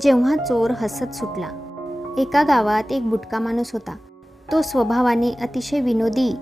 जेव्हा चोर हसत सुटला. एका गावात एक बुटका माणूस होता. तो स्वभावाने अतिशय विनोदी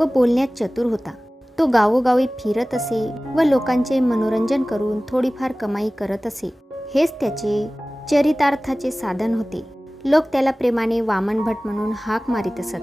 व बोलण्यात चतुर होता. तो गावोगावी फिरत असे व लोकांचे मनोरंजन करून थोडीफार कमाई करत असे. हेच त्याचे चरितार्थाचे साधन होते. लोक त्याला प्रेमाने वामन भट म्हणून हाक मारित असत.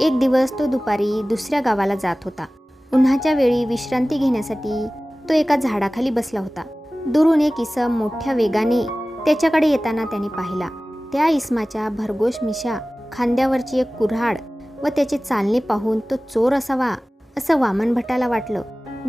एक दिवस तो दुपारी दुसऱ्या गावाला जात होता. उन्हाच्या वेळी विश्रांती घेण्यासाठी तो एका झाडाखाली बसला होता. दुरून एक इसम मोठ्या वेगाने त्याच्याकडे येताना त्याने पाहिला. त्या इसमाच्या भरघोष मिशा खांद्यावरची एक कुऱ्हाड व त्याचे चालणे पाहून तो चोर असावा असं वामन भटाला वाटलं.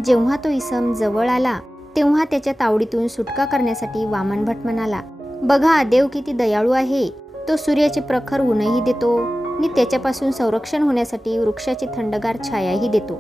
जेव्हा तो इसम जवळ आला तेव्हा त्याच्या तावडीतून सुटका करण्यासाठी वामन भट म्हणाला बघा देव किती दयाळू आहे. तो सूर्याचे प्रखर ऊनही देतो आणि त्याच्यापासून संरक्षण होण्यासाठी वृक्षाची थंडगार छायाही देतो.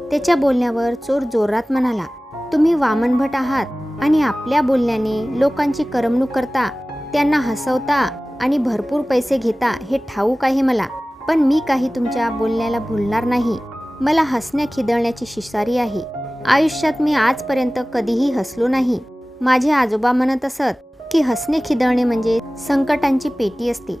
त्याच्या बोलण्यावर चोर जोरात म्हणाला तुम्ही वामन भट आहात. आणि आपल्या बोलण्याने लोकांची करमणूक करता त्यांना हसवता आणि भरपूर पैसे घेता हे ठाऊक आहे मला. पण मी काही तुमच्या बोलण्याला भुलणार नाही. मला हसण्या खिदळण्याची शिसारी आहे. आयुष्यात मी आजपर्यंत कधीही हसलो नाही. माझे आजोबा म्हणत असत की हसणे खिदळणे म्हणजे संकटांची पेटी असते.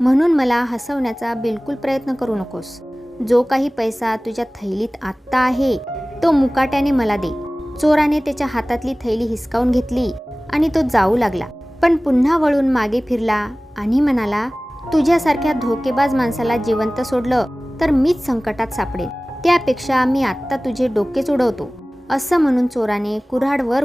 म्हणून मला हसवण्याचा बिलकुल प्रयत्न करू नकोस. जो काही पैसा तुझ्या थैलीत आत्ता आहे तो मुकाट्याने मला दे. चोराने त्याच्या हातातली थैली हिसकावून घेतली आणि तो जाऊ लागला. पण पुन्हा वळून मागे फिरला आणि म्हणाला तुझ्यासारख्या धोकेबाज माणसाला जिवंत सोडलं तर मीच संकटात सापडेन. त्यापेक्षा मी आत्ता तुझे डोकेच उडवतो असं म्हणून चोराने कुऱ्हाड वर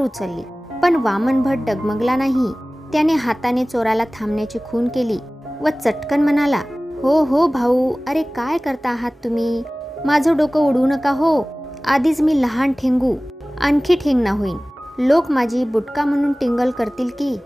उचलली. पण वामन भट डगमगला नाही. त्याने हाताने चोराला थांबण्याची खून केली व चटकन म्हणाला हो हो भाऊ अरे काय करता आहात तुम्ही? माझं डोकं उडवू नका हो. आधीच मी लहान ठेंगू. आणखी ठेंगणा होईन. लोक माझी बुटका म्हणून टिंगल करतील की?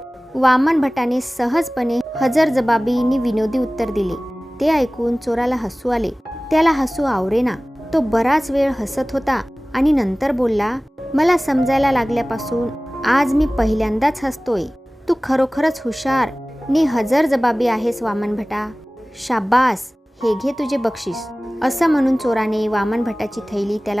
वामन भटाने सहजपणे हजर जबाबीनी विनोदी उत्तर दिले. ते ऐकून चोराला हसू आले. त्याला हसू आवरेना. तो बराच वेळ हसत होता आणि नंतर बोलला मला समजायला लागल्यापासून आज मी पहिल्यांदाच हसतोय. तू खरोखरच हुशार. नी हजर जबाबी आहेस वामन भटा. शाबास. हे घे तुझे बक्षीस. असं म्हणून चोराने वामन भटाची थैली त्याला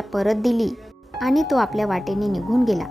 परत दिली. आणि तो आपल्या वाटेने निघून गेला.